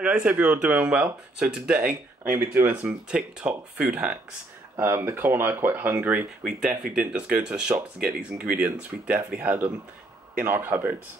Hi guys, hope you're all doing well. So today, I'm going to be doing some TikTok food hacks. Um, Nicole and I are quite hungry. We definitely didn't just go to the shops to get these ingredients. We definitely had them in our cupboards.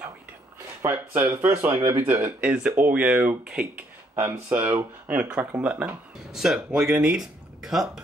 No, we didn't. Right, so the first one I'm going to be doing is the Oreo cake. Um, so I'm going to crack on with that now. So, what you're going to need, a cup,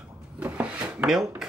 milk,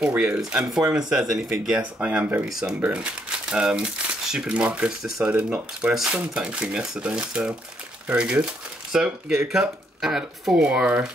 Oreos. And before anyone says anything, yes, I am very sunburnt. Um, stupid Marcus decided not to wear suntan cream yesterday, so very good. So, get your cup, add four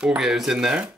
Oreos in there.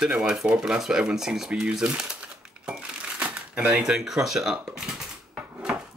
Don't know why four, but that's what everyone seems to be using. And then you then crush it up.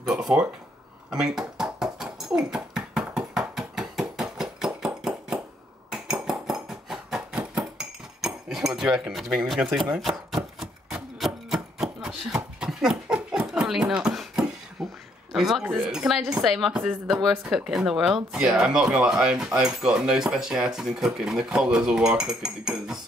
Got the fork? I mean, ooh. What do you reckon? Do you think it's gonna taste nice? Probably not. Marcus is, can I just say Marcus is the worst cook in the world? so- Yeah, I'm not gonna lie, I'm, I've got no specialities in cooking. Nicole does all our cooking because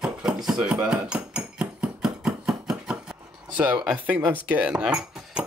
cook is so bad. So, I think that's getting there.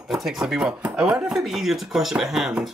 It takes a bit while. I wonder if it'd be easier to crush it by hand.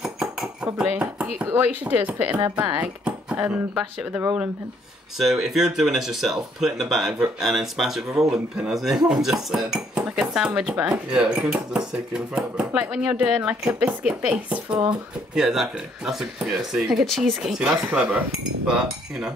Probably. You, what you should do is put it in a bag and bash it with a rolling pin. So, if you're doing this yourself, put it in the bag and then smash it with a rolling pin, as anyone just said. Like a sandwich bag. Yeah, it could just take you forever. Like when you're doing like a biscuit base for Yeah, exactly. That's a, yeah, see. like a cheesecake. See, that's clever, but, you know.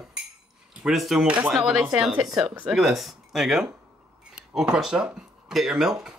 We're just doing what That's what not what they everyone say on else. TikTok, so. Look at this. There you go. All crushed up. Get your milk.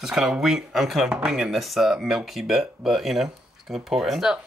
Just kind of wing. I'm kind of winging this uh, milky bit, but you know, just gonna pour it in. Stop.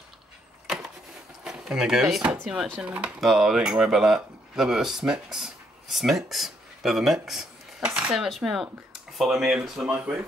In it But goes. you put too much in there. Oh, don't you worry about that. A little bit of smix. Smix? Bit of a mix. That's so much milk. Follow me over to the microwave.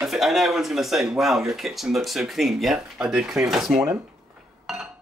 I, thi- I know everyone's gonna say, "Wow, your kitchen looks so clean." Yep, I did clean it this morning.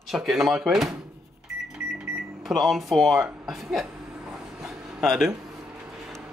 Chuck it in the microwave. Put it on for I forget how to do.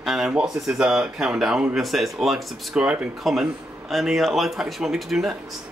And then once this is uh, counting down, we're gonna say it's like, subscribe, and comment any uh, life hacks you want me to do next.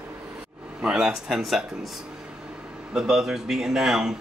Right, last ten seconds. The buzzer's beating down.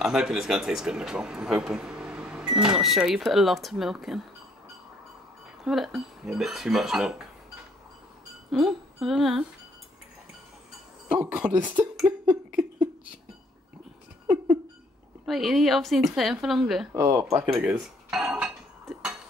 I'm hoping it's gonna taste good, Nicole. I'm hoping. I'm not sure. You put a lot of milk in. Have a look. Yeah, a bit too much milk. Mm, I don't know. Oh god, it's still Wait, you obviously need to put it in for longer. Oh, back in it goes. I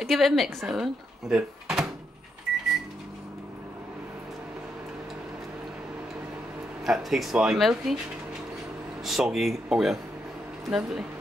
Give it a mix, Owen. I did. That tastes like Milky. soggy Oreo. Lovely.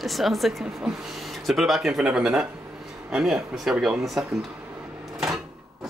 That's what I was looking for. So put it back in for another minute. And yeah, we'll see how we go in the second.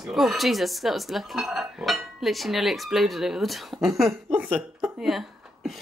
Oh, Jesus, that was lucky. what? Literally nearly exploded over the top. What's it? Yeah.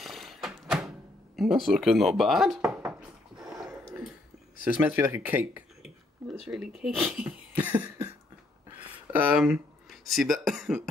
That's looking not bad. So it's meant to be like a cake. It was really cakey. Um, see that?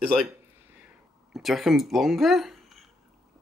It's like, do you reckon longer?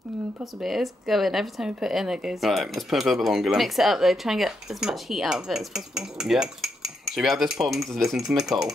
Mm, possibly it is going. Every time you put it in, it goes. Alright, let's put it for a little bit longer then. Mix it up though. Try and get as much heat out of it as possible. Yeah. So if you have this problem, just listen to Nicole.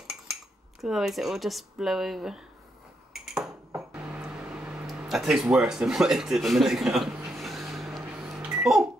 Because otherwise it will just blow over. That tastes worse than what it did a minute ago. oh!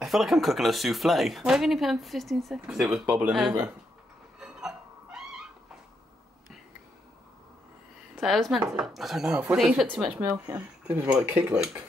I feel like I'm cooking a souffle Why have you only put in for 15 seconds? because it was bubbling Oh. over. So I was meant to. I don't know. I I thought think you put too much milk in. was more like cake like.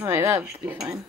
Alright, that would be fine.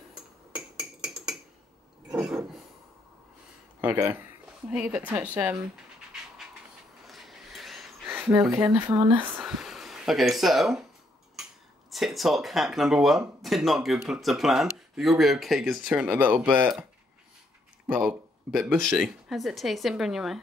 Okay. I think you put too much um, milk in, if I'm honest. Okay, so TikTok hack number one did not go pl- to plan. The Oreo cake has turned a little bit, well, a bit mushy. How's it taste? Didn't burn your mouth.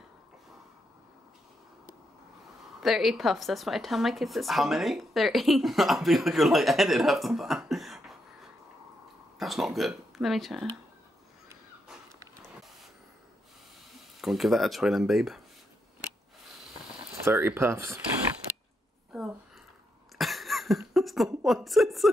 30 puffs, that's what I tell my kids at school. How many? 30. I feel like you're like headed after that. That's not good. Let me try. Go and give that a try then, babe. 30 puffs. Oh, That's not what it is.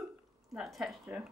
that texture.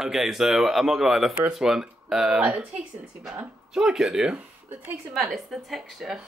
Okay, so I'm not gonna lie, the first one, um, like, the taste isn't too bad. do you like it, do you? The taste isn't bad, it's the texture.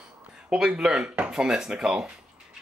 What we've learned from this, Nicole,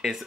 is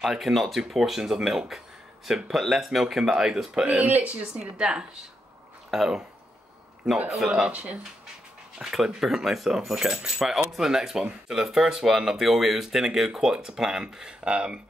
I cannot do portions of milk. So put less milk in that I just put You in. literally just need a dash. Oh. Not fill up. I could burnt myself. Okay. Right, on to the next one. So the first one of the Oreos didn't go quite to plan. Um,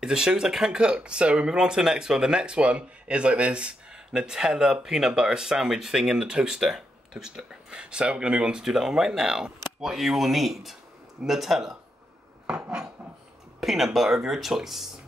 it just shows I can't cook. So we're moving on to the next one. The next one is like this Nutella peanut butter sandwich thing in the toaster. Toaster. So we're gonna move on to do that one right now. What you will need. Nutella. Peanut butter of your choice.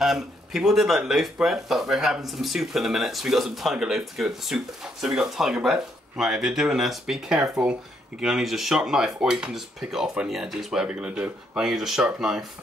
Um, people did like loaf bread, but we're having some soup in a minute, so we got some tiger loaf to go with the soup. So we got tiger bread. Right, if you're doing this, be careful. You can only use a sharp knife, or you can just pick it off on the edges, whatever you're gonna do. But I use a sharp knife.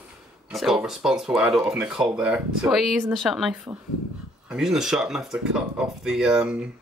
I've So- got a responsible adult of Nicole there. So What are you using the sharp knife for? I'm using the sharp knife to cut off the um,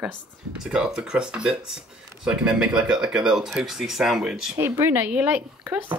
Crust. to cut off the crusty bits, so I can then make like a like a little toasty sandwich. Hey Bruno, you like crust?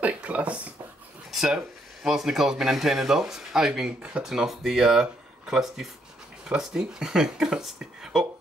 Bit class. So, whilst Nicole's been entertaining dogs, I've been cutting off the uh, crusty, crusty, crusty. Oh,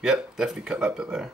yep, definitely cut that bit there.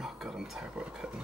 Oh god, I'm terrible at cutting.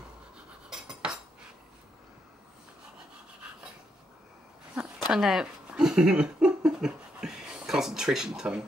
Tongue out. Concentration tongue.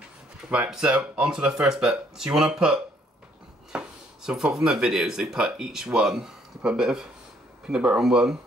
Right, so on to the first bit. So you want to put. So from the videos, they put each one. They put a bit of peanut butter on one.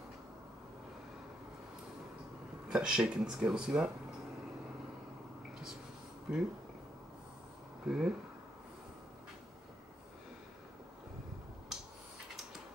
That shaking skill. See that? Just boop, boop.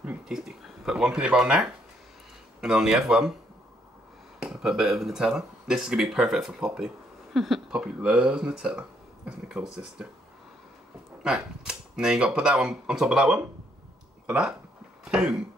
Mm, tasty. Put one peanut butter on there, and then on the other one, I put a bit of Nutella. This is gonna be perfect for Poppy. Poppy loves Nutella. That's Nicole's sister. Right, and then you got to put that one on top of that one. For that, boom.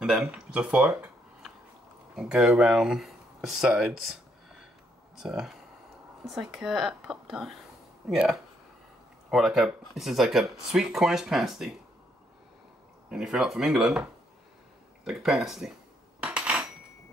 And then with a fork, and go around the sides. So It's like a pop tart. yeah, or like a this is like a sweet Cornish pasty. And if you're not from England, like a pasty.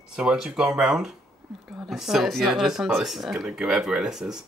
So once you've gone round, Oh God, I it's not edges. Oh, this is gonna go everywhere. This is.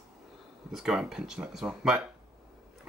Just go around pinching it as well. Right.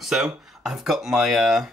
So I've got my uh,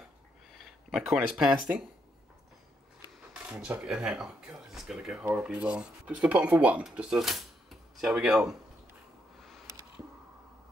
my Cornish pasty. I'm gonna chuck it in here. Oh god, this is gonna go horribly wrong. Just gonna put on for one, just to see how we get on.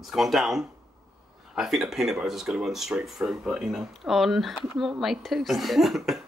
It's gone down. I think the peanut butter is just gonna run straight through, but you know. On not my toaster.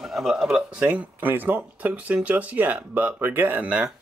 Have a look, have a look. See? I mean, it's not toasting just yet, but we're getting there.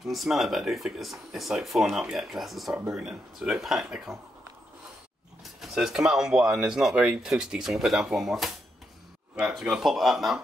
From the smell of it, I do think it's, it's like falling out yet because it has to start burning. So don't panic, Nicole. So it's come out on one, it's not very toasty, so I'm going to put it down for one more. Right, so we're going to pop it up now.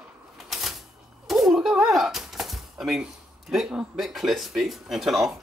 Oh, look at that! I mean, bit, bit crispy. And turn it off.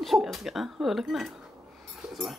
I should be able to get that. Oh, look at that. Put this away.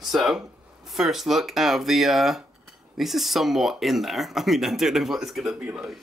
So, first look out of the, uh, this is somewhat in there. I mean, I don't know what it's going to be like.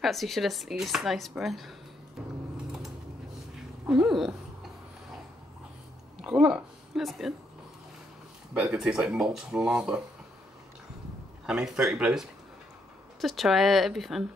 Perhaps you should have used sliced bread. Ooh, Look at that. that's good. Bet it's gonna taste like molten lava. How many? 30 blows? Just try it, it'd be fun.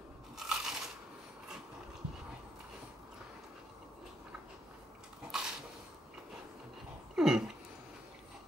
Hmm.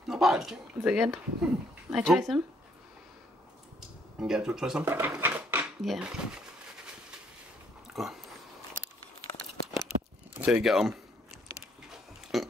Not bad, actually. Is it good? Hmm. I try Oh. some? Yeah, do you want to try some? Yeah. Go on. So you get on. Um.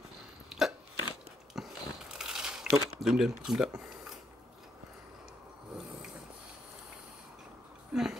Oh, zoomed in, zoomed out.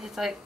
It's like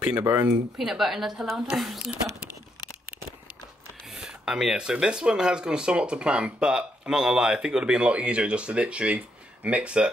Peanut butter and peanut butter and Nutella on toast. I mean, yeah, so this one has gone somewhat to plan, but I'm not gonna lie, I think it would have been a lot easier just to literally mix it.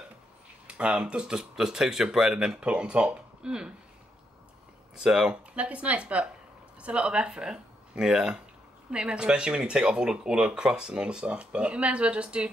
Um, just, just, just toast your bread and then put it on top. Mm. So, Look, it's nice, but it's a lot of effort. yeah. You may, well, Especially when you take off all the, all the crust and all the stuff, but... you may as well just do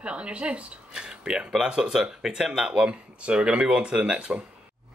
put it on your toast. But yeah, but that's what, so we attempt that one, so we're going to move on to the next one.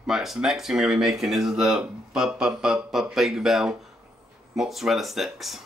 Right, so the next thing we're going to be making is the bu- bu- bu- bu- Babybel mozzarella sticks.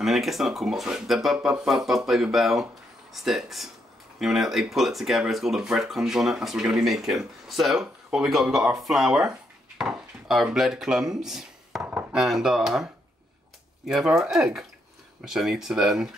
I mean, I guess they're not called mozzarella, the bu- bu- bu- bu- Babybel sticks. You know, they pull it together, it's got all the breadcrumbs on it, that's what we're going to be making. So, what we got, we've got our flour, our breadcrumbs, and our, you have our egg, which I need to then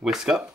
whisk up.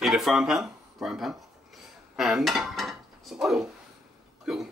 Need a frying pan, frying pan, and some oil. Oil.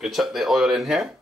Gonna chuck the oil in here.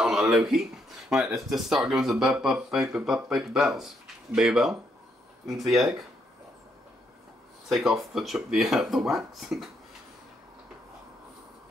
On a low heat. Right, let's just start doing some baby, baby, Babybels. Baby bell into the egg. Take off the the uh, the wax.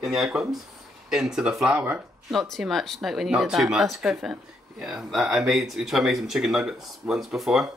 in the egg crumbs. Into the flour. Not too much, like when you Not did too that. much. That's perfect. Yeah, that- I made. We tried to make some chicken nuggets once before.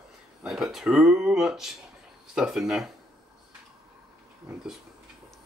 And I put too much stuff in there. And just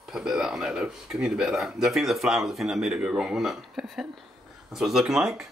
put a bit of that on there though. Could need a bit of that. I think the flour was the thing that made it go wrong, wasn't it? Perfect. That's what it's looking like.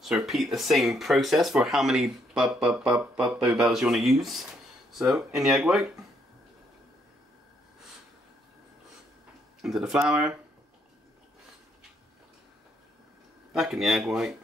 So repeat the same process for how many bu- bu- bu- bu- bells you want to use. So in the egg white, into the flour, back in the egg white,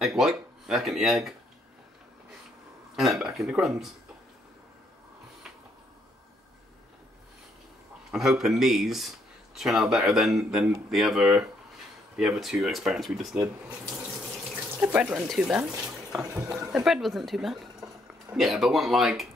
egg white, back in the egg, and then back in the crumbs. I'm hoping these turn out better than than the other the other two experiments we just did. The bread wasn't too bad. The bread wasn't too bad. Yeah, but wasn't like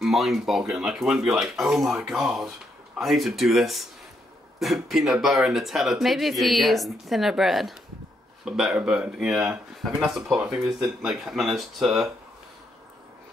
mind boggling. Like it wouldn't be like, oh my god, I need to do this peanut butter and Nutella. Maybe if you used thinner bread. a better bird. Yeah, I think that's the problem. I think we just didn't like manage to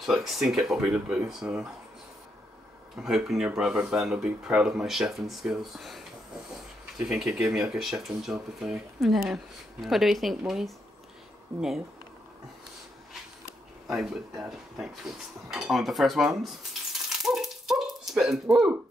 to like sink it properly, did we? So I'm hoping your brother Ben will be proud of my chefing skills. Do you think he'd give me like a chefing job if I? No. Yeah. What do we think, boys? No. I would, Dad. Thanks, Winston. On the first ones. Woo, woo, spitting. Woo.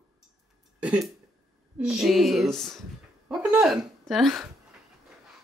Jesus. What happened Turn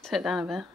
turn it down a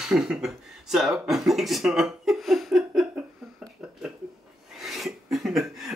bit. so, make sure.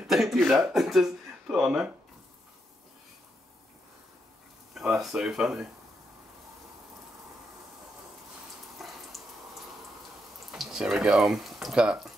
Don't do that. Just put it on there. Oh, that's so funny. So here we go. We've got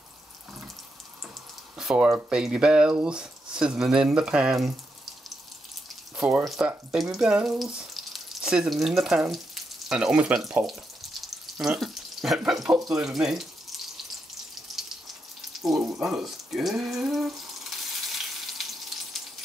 four Babybels sizzling in the pan. Four fat Babybels sizzling in the pan. And it almost went pop. It went popped all over me. Oh, that was good.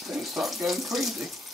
Things start going crazy.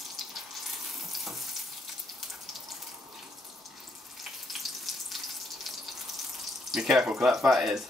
Be careful, because that fat is.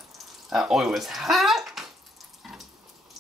That oil is hot.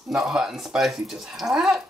Not hot and spicy, just hot.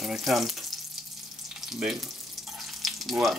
Here we come. Big One.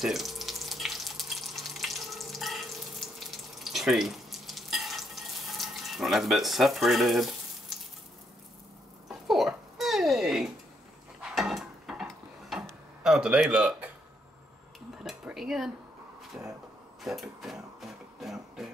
Two. Three. Oh, that's a bit separated. Four. Hey! How do they look? Put it pretty good. Dab, dab it down, dab it down, dab.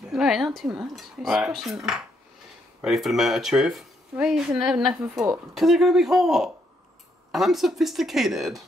dab. Right, not too much. You're Right. squishing them. Ready for the moment of truth? Why are you using a knife and fork? Because they're going to be hot. And I'm sophisticated.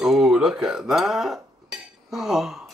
Oh, look at that. Oh.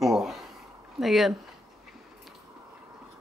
Oh. They're good.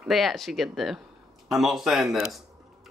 They actually good though. I'm not saying this.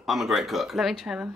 I'm a great cook. Let me try them.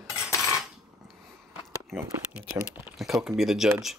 Oh, Hang turn. Nicole can be the judge.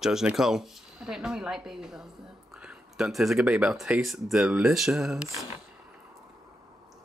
Judge Nicole. I don't know you like Babybels though. Don't taste like a Babybel. Tastes delicious.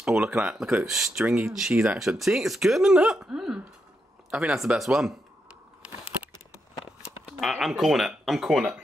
Oh, look at that. Look at that stringy mm. cheese action. See, it's good, isn't it? Mm. I think that's the best one. I, I'm calling it. I'm calling it.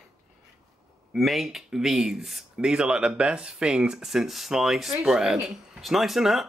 Make these. These are like the best things since sliced Very bread. stringy. It's nice, isn't it?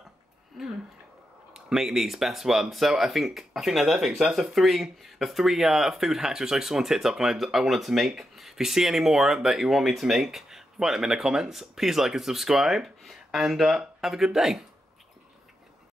Make these best one. So I think I think that's everything. So that's the three the three uh, food hacks which I saw on TikTok and I, I wanted to make. If you see any more that you want me to make, write them in the comments. Please like and subscribe, and uh, have a good day.